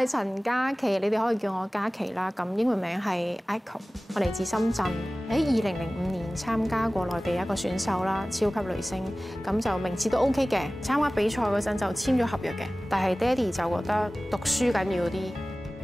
係陳嘉琪，你哋可以叫我嘉琪啦。咁英文名係 Echo，我嚟自深圳。喺二零零五年參加過內地一個選秀啦，超級女聲。咁就名次都 OK 嘅。參加比賽嗰陣就簽咗合約嘅，但係爹哋就覺得讀書緊要啲。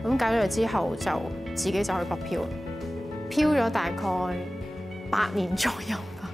咁搞咗之後就自己就去北漂，漂咗大概八年左右吧。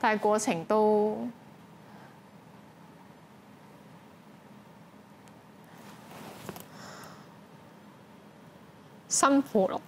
但係過程都〜辛苦咯，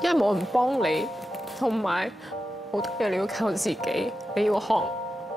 因為冇人幫你，同埋好多嘢你要靠自己，你要學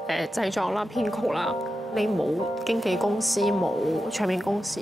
誒製作啦、編曲啦，你冇經紀公司、冇唱片公司，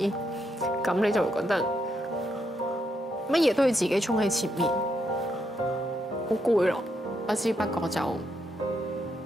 咁你就會覺得乜嘢都要自己衝喺前面，好攰咯，不知不覺就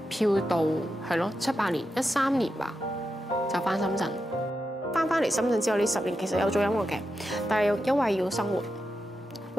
漂到係咯七八年，一三年吧，就返深圳。翻翻嚟深圳之後呢十年其實有做音樂嘅，但係因為要生活，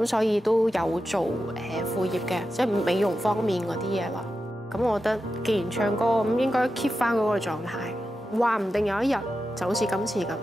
咁所以都有做誒副業嘅，即係美容方面嗰啲嘢啦。咁我覺得既然唱歌咁應該 keep 翻嗰個狀態，話唔定有一日就好似今次咁，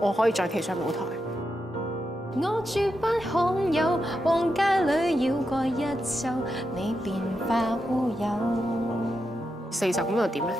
我可以再企上舞台。我絕不罕有，往街裏繞過一周，你變化烏有。四十咁又點咧？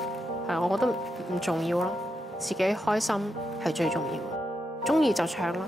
係我覺得唔重要咯。自己開心係最重要，中意就唱啦，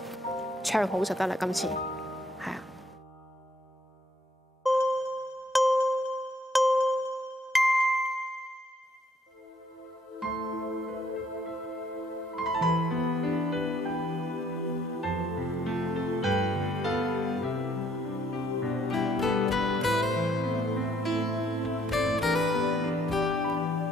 唱好就得啦。今次。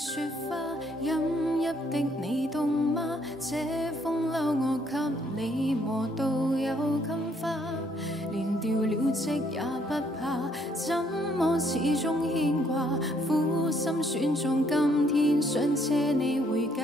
雪花，阴泣的你冻吗？这风褛我给你磨到有金花，连掉了职也不怕，怎么始终牵挂？苦心选中今天，想车你回家，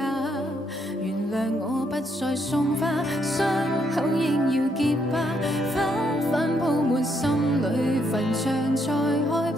原谅我不再送花，伤口应要结疤，花瓣铺满心里，坟场再开。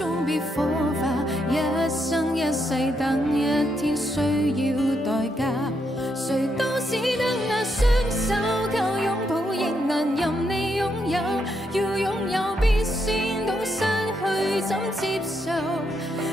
终必火化，一生一世等一天需要代价，谁都只得那双手靠拥抱，亦难任你拥有。要拥有，必先懂失去怎接受。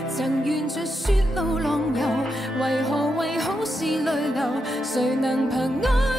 曾沿着雪路浪游，为何为好事泪流？谁能凭爱？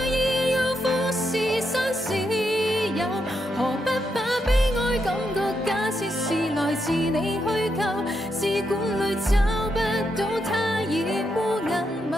是你虚构，试管里找不到他染污眼眸。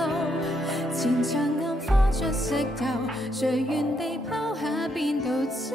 前墙硬化着石头，随缘地抛下便逃走？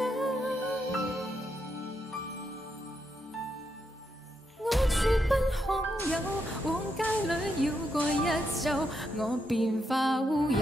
我绝不罕有，往街里绕过一周，我便化乌有。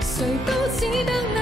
谁都只得。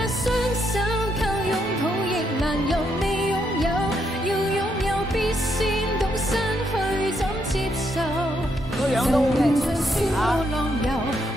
有青春，穿過浪遊，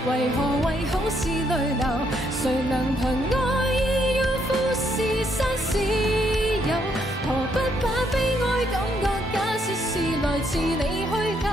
為何為好事淚流？誰能憑愛意怨富士山私有？何不把悲哀感覺假設是來自你虛構？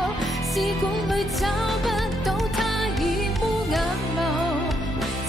試管里找不到他染污眼眸。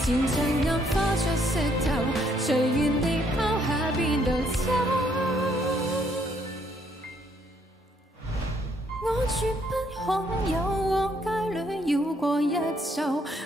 前尘硬化作石頭，隨緣地拋下便道走。我絕不可。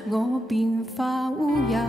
我便化乌有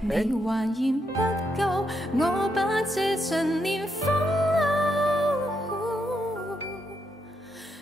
你还嫌不够我把这陈年风褛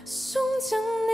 送赠你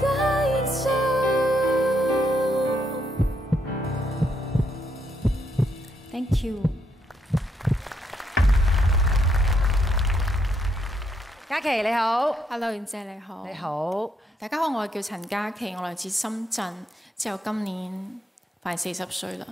解咒 thank you 嘉琪你好，Hello，燕姐你好，你好，大家好，我叫陳嘉琪，我來自深圳，之後今年快四十歲啦。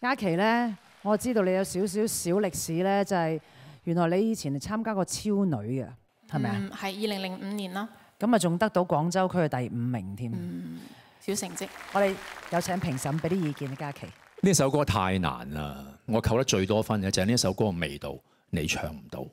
嘉琪呢，我知道你有少少小歷史呢，就係原來你以前係參加過超女嘅，係咪啊？係二零零五年啦。咁啊，仲得到廣州區嘅第五名添。嗯小成績。我哋有請評審俾啲意見，嘉琪。呢首歌太難啦，我扣得最多分嘅就係呢首歌嘅味道，你唱唔到。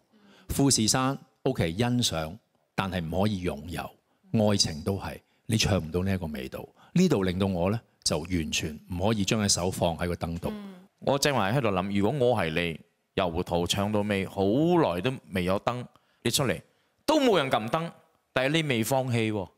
富士山 OK 欣賞，但係唔可以擁有，愛情都係你唱唔到呢一個味道。呢度令到我呢，就完全唔可以將一手放喺個燈度。我正話喺度諗，如果我係你，由胡桃唱到尾，好耐都未有燈，你出嚟都冇人撳燈，但係你未放棄喎。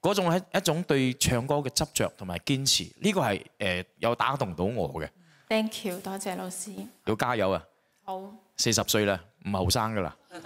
嗰種係一種對唱歌嘅執着同埋堅持，呢個係誒有打動到我嘅。Thank you，多謝老師。要加油啊！好，四十歲啦，唔後生噶啦。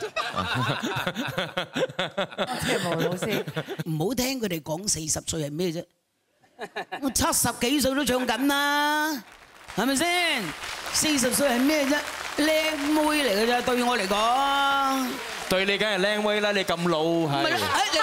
謝毛老師，唔好聽佢哋講四十歲係咩啫？我七十幾歲都唱緊啦，係咪先？四十歲係咩啫？靚妹嚟嘅啫，對我嚟講。對你梗係靚妹啦，你咁老唔係係。啊你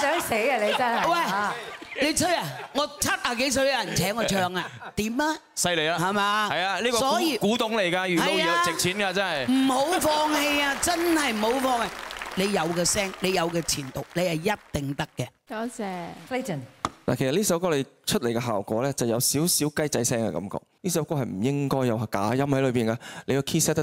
想死啊你真係。喂，你吹啊！我七啊幾歲有人請我唱啊？點啊？犀利啊，係嘛係啊，呢個所以古古董嚟㗎，遇到係啊有值錢㗎，真係。唔好放棄啊！真係唔好放棄。你有嘅聲，你有嘅前途，你係一定得嘅。多謝。Clayton，嗱，其實呢首歌你出嚟嘅效果咧，就有少少雞仔聲嘅感覺。呢首歌係唔應該有假音喺裏邊嘅，你個 key set 得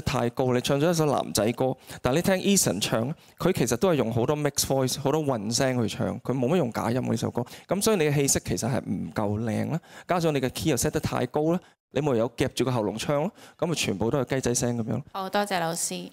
太高，你唱咗一首男仔歌，但係你聽 Eason 唱，佢其實都係用好多 mix voice、好多混聲去唱，佢冇乜用假音喎呢首歌。咁所以你嘅氣息其實係唔夠靚啦，加上你嘅 key 又 set 得太高啦，你咪有夾住個喉嚨唱咯，咁咪全部都係雞仔聲咁樣。好多謝老師，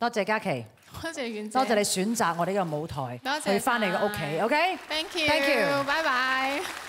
多謝嘉琪，多謝遠，多謝你選擇我哋呢個舞台多謝去翻你嘅屋企，OK？Thank Thank you you，拜拜。